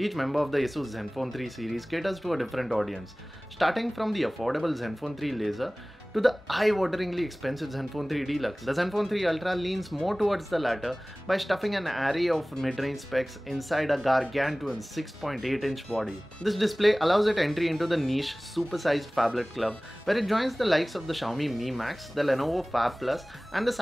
Each member of the Asus Zenfone 3 series caters to a different audience, starting from the affordable Zenfone 3 Laser to the eye-wateringly expensive Zenfone 3 Deluxe. The Zenfone 3 Ultra leans more towards the latter by stuffing an array of mid-range specs inside a gargantuan 6.8-inch body. This display allows it entry into the niche supersized phablet club where it joins the likes of the Xiaomi Mi Max, the Lenovo Phab Plus and the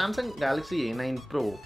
Samsung Galaxy A9 Pro.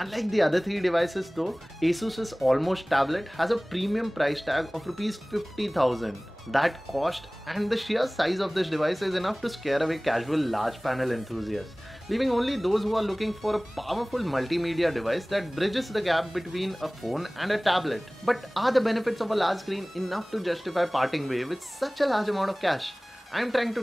Unlike the other three devices though, Asus's Almost tablet has a premium price tag of Rs 50,000 that cost and the sheer size of this device is enough to scare away casual large panel enthusiasts, leaving only those who are looking for a powerful multimedia device that bridges the gap between a phone and a tablet. But are the benefits of a large screen enough to justify parting way with such a large amount of cash? I'm trying to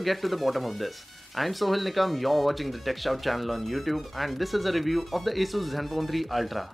get to the bottom of this. I'm Sohil Nikam, you're watching the TechShout channel on YouTube and this is a review of the Asus Zenfone 3 Ultra.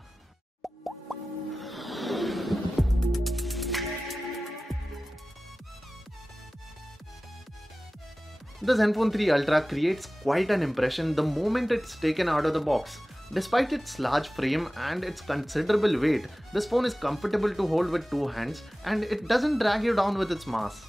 The Zenfone 3 Ultra creates quite an impression the moment it's taken out of the box. Despite its large frame and its considerable weight, this phone is comfortable to hold with two hands and it doesn't drag you down with its mass.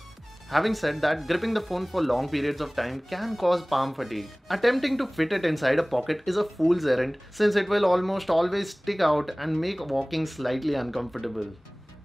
Having said that, gripping the phone for long periods of time can cause palm fatigue. Attempting to fit it inside a pocket is a fool's errand since it will almost always stick out and make walking slightly uncomfortable.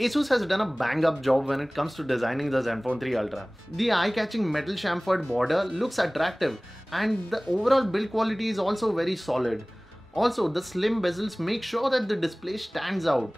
Asus has done a bang up job when it comes to designing the Zenfone 3 Ultra. The eye-catching metal chamfered border looks attractive and the overall build quality is also very solid. Also, the slim bezels make sure that the display stands out.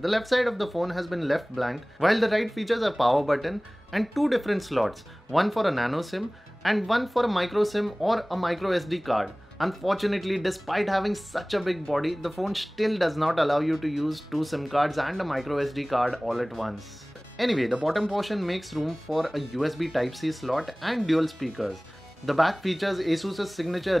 The left side of the phone has been left blank while the right features a power button and two different slots, one for a nano SIM and one for a micro SIM or a micro SD card. Unfortunately, despite having such a big body, the phone still does not allow you to use two SIM cards and a micro SD card all at once. Anyway, the bottom portion makes room for a USB Type-C slot and dual speakers. The back features Asus's signature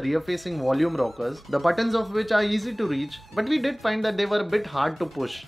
rear-facing volume rockers, the buttons of which are easy to reach, but we did find that they were a bit hard to push.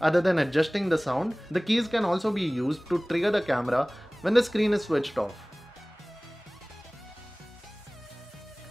Other than adjusting the sound, the keys can also be used to trigger the camera when the screen is switched off.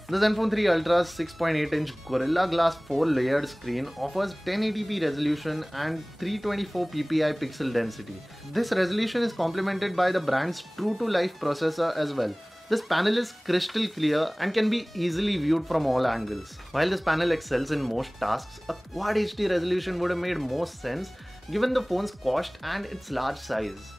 The Zenfone 3 Ultra's 6.8-inch Gorilla Glass 4-layered screen offers 1080p resolution and 324 ppi pixel density. This resolution is complemented by the brand's true-to-life processor as well. This panel is crystal clear and can be easily viewed from all angles. While this panel excels in most tasks, a Quad HD resolution would have made most sense given the phone's cost and its large size.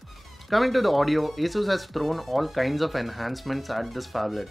Coming to the audio, Asus has thrown all kinds of enhancements at this phablet.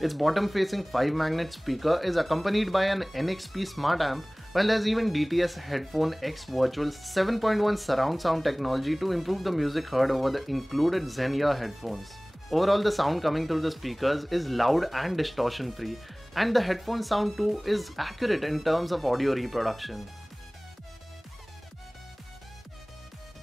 Its bottom facing 5 magnet speaker is accompanied by an NXP smart amp while there's even DTS Headphone X Virtual 7.1 surround sound technology to improve the music heard over the included ZenEar headphones. Overall the sound coming through the speakers is loud and distortion free and the headphone sound too is accurate in terms of audio reproduction.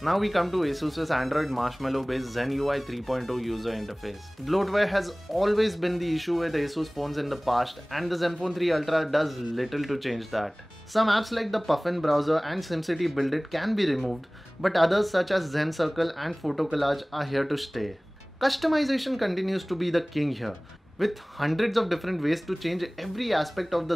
Now we come to Asus's Android Marshmallow based Zen UI 3.0 user interface. Bloatware has always been the issue with Asus phones in the past and the Zenfone 3 Ultra does little to change that. Some apps like the Puffin browser and SimCity Build It can be removed, but others such as Zen Circle and Photo Collage are here to stay. Customization continues to be the king here, with hundreds of different ways to change every aspect of the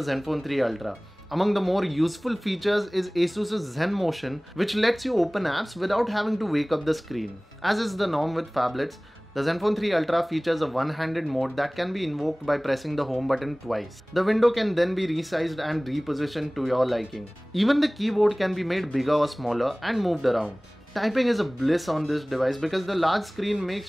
Zenfone 3 Ultra. Among the more useful features is Asus's Zen Motion, which lets you open apps without having to wake up the screen. As is the norm with phablets, the Zenfone 3 Ultra features a one-handed mode that can be invoked by pressing the home button twice. The window can then be resized and repositioned to your liking. Even the keyboard can be made bigger or smaller and moved around. Typing is a bliss on this device because the large screen makes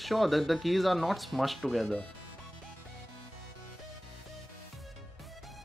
sure that the keys are not smushed together.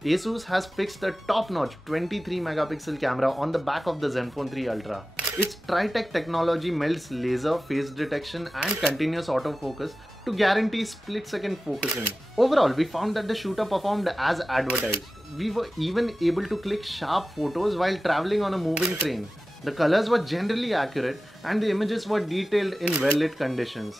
Asus has fixed the top-notch 23 megapixel camera on the back of the Zenfone 3 Ultra. Its TriTech technology melds laser, phase detection and continuous autofocus to guarantee split-second focusing. Overall, we found that the shooter performed as advertised. We were even able to click sharp photos while traveling on a moving train. The colors were generally accurate and the images were detailed in well-lit conditions.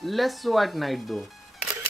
Less so at night though.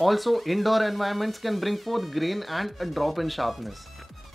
Also, indoor environments can bring forth grain and a drop in sharpness.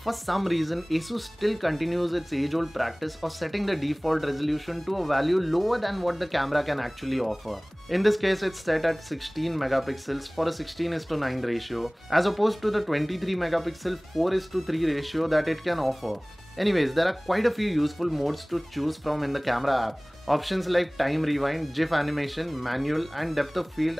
For some reason, Asus still continues its age-old practice of setting the default resolution to a value lower than what the camera can actually offer. In this case, it's set at 16 megapixels for a 16 to 9 ratio, as opposed to the 23 megapixel 4 to 3 ratio that it can offer. Anyways, there are quite a few useful modes to choose from in the camera app, Options like time rewind, GIF animation, manual, and depth of field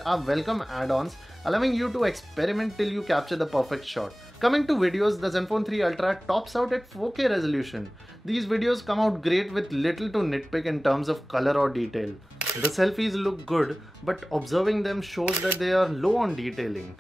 are welcome add ons, allowing you to experiment till you capture the perfect shot. Coming to videos, the Zenfone 3 Ultra tops out at 4K resolution. These videos come out great with little to nitpick in terms of color or detail. The selfies look good, but observing them shows that they are low on detailing.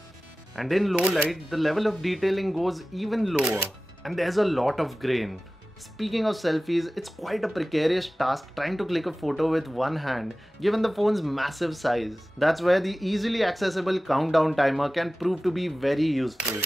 And in low light, the level of detailing goes even lower, and there's a lot of grain. Speaking of selfies, it's quite a precarious task trying to click a photo with one hand given the phone's massive size. That's where the easily accessible countdown timer can prove to be very useful.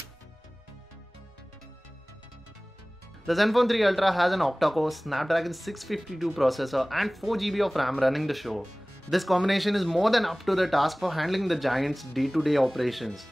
The Zenfone 3 Ultra has an octa-core Snapdragon 652 processor and 4GB of RAM running the show. This combination is more than up to the task for handling the giant's day-to-day -day operations.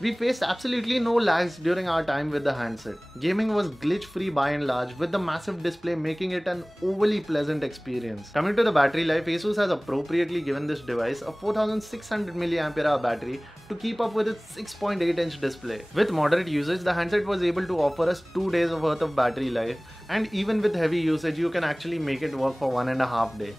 We faced absolutely no lags during our time with the handset. Gaming was glitch free by and large with the massive display making it an overly pleasant experience. Coming to the battery life, Asus has appropriately given this device a 4600 mAh battery to keep up with its 6.8 inch display. With moderate usage, the handset was able to offer us 2 days of worth of battery life and even with heavy usage you can actually make it work for one and a half day.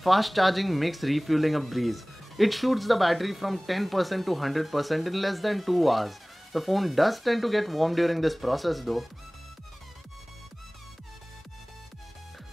Fast charging makes refueling a breeze. It shoots the battery from 10% to 100% in less than 2 hours. The phone does tend to get warm during this process though.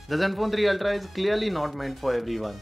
The Zenfone 3 Ultra is clearly not meant for everyone.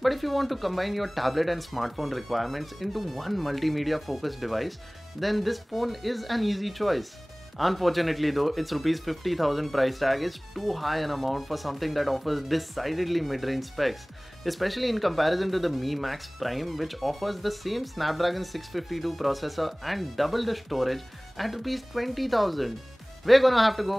But if you want to combine your tablet and smartphone requirements into one multimedia focused device, then this phone is an easy choice. Unfortunately though, its rupees 50,000 price tag is too high an amount for something that offers decidedly mid-range specs, especially in comparison to the Mi Max Prime which offers the same Snapdragon 652 processor and double the storage at rupees 20,000. We're gonna have to go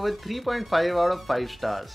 with 3.5 out of 5 stars.